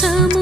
passamos.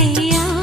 भैया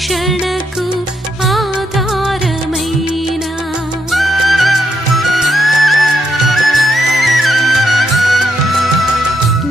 రక్షణకు ఆధారమైన.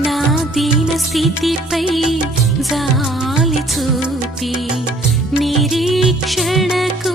నా దీన స్థితిపై జాలి చూపి నిరీక్షణకు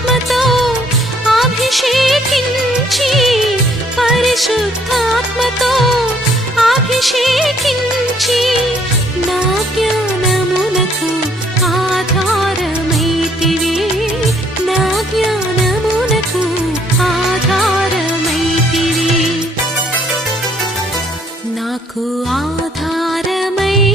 పరిశుద్ధాత్మతో అభిషేకించి పరిశుద్ధాత్మతో అభిషేకించి నాకు